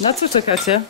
Na co czekacie?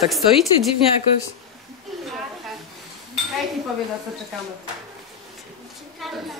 Tak stoicie dziwnie jakoś? A jak powie, na co czekamy? Czekamy na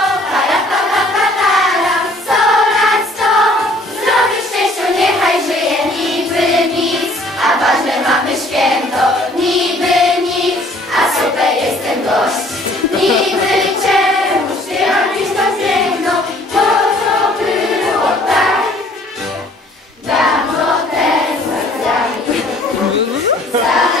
Sally.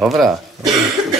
Dobra.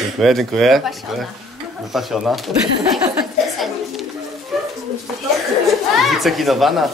Dziękuję, dziękuję. Wypasiona. Wypasiona. Wicekinowana.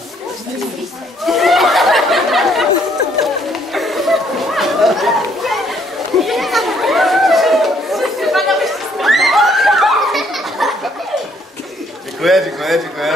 Dziękuję, dziękuję, dziękuję.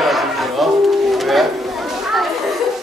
Dziękuję.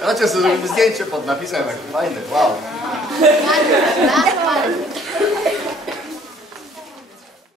Chodźcie sobie zdjęcie pod napisem, fajne, wow.